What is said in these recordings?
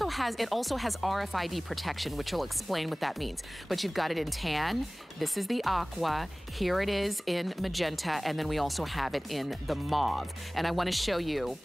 also has, it also has RFID protection, which will explain what that means. But you've got it in tan, this is the aqua, here it is in magenta, and then we also have it in the mauve. And I wanna show you,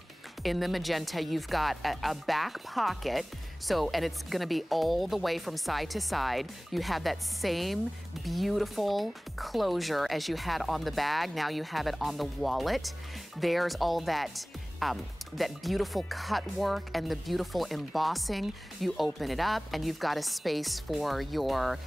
in the magenta, you've got a, a back pocket, so, and it's gonna be all the way from side to side. You have that same beautiful closure as you had on the bag. Now you have it on the wallet. There's all that um, that beautiful cut work and the beautiful embossing. You open it up and you've got a space for your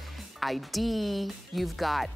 ID. You've got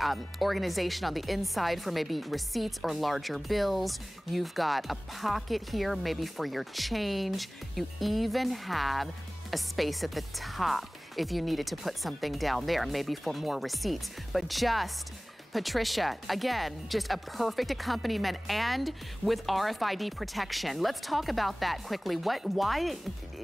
um, organization on the inside for maybe receipts or larger bills. You've got a pocket here, maybe for your change. You even have a space at the top if you needed to put something down there, maybe for more receipts. But just Patricia, again, just a perfect accompaniment and with RFID protection. Let's talk about that quickly. What, why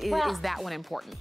well, is that one important?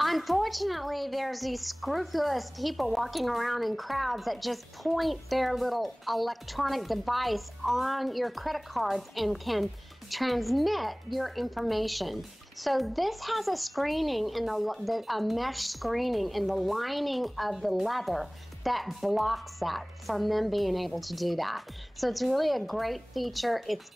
Unfortunately, there's these scrupulous people walking around in crowds that just point their little electronic device on your credit cards and can transmit your information. So this has a screening in the, the a mesh screening in the lining of the leather that blocks that from them being able to do that. So it's really a great feature. It's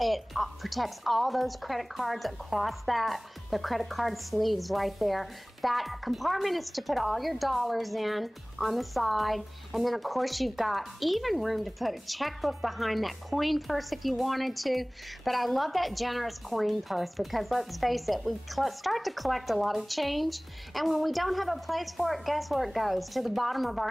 it protects all those credit cards across that, the credit card sleeves right there. That compartment is to put all your dollars in on the side. And then of course you've got even room to put a checkbook behind that coin purse if you wanted to. But I love that generous coin purse because let's face it, we start to collect a lot of change. And when we don't have a place for it, guess where it goes? To the bottom of our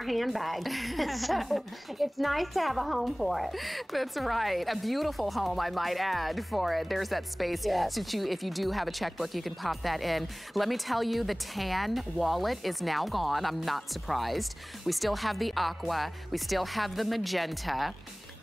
handbag. so it's nice to have a home for it. That's right. A beautiful home, I might add, for it. There's that space. Yes. So you, if you do have a checkbook, you can pop that in. Let me tell you, the tan wallet is now gone. I'm not surprised. We still have the aqua. We still have the magenta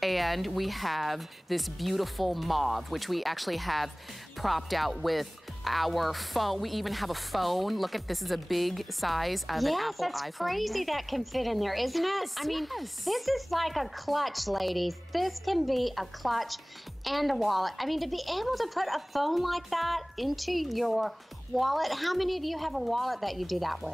and we have this beautiful mauve, which we actually have propped out with our phone. We even have a phone. Look at this is a big size of yes, an Apple that's iPhone. crazy that can fit in there, isn't it? I mean, yes. this is like a clutch, ladies. This can be a clutch and a wallet. I mean, to be able to put a phone like that into your wallet. How many of you have a wallet that you do that with?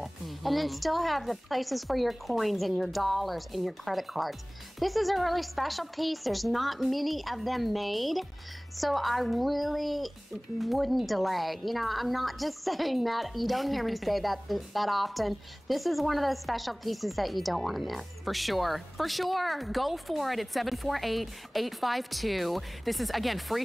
Mm-hmm. And then mm-hmm. still have the places for your coins and your dollars and your credit cards. This is a really special piece. There's not many of them made. So I really wouldn't delay. You know, I'm not just saying that. You don't hear me say that that often. This is one of those special pieces that you don't want to miss. For sure. For sure. Go for it at 748-852. This is, again, free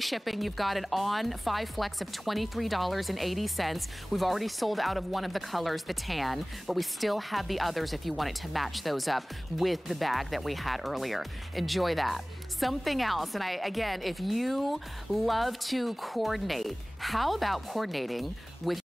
shipping. You've got it on five flex of $23.80. We've already sold out of one of the colors, the tan, but we still have the others if you wanted to match those up with the bag that we had earlier. Enjoy that. Something else, and I, again, if you love to coordinate, how about coordinating with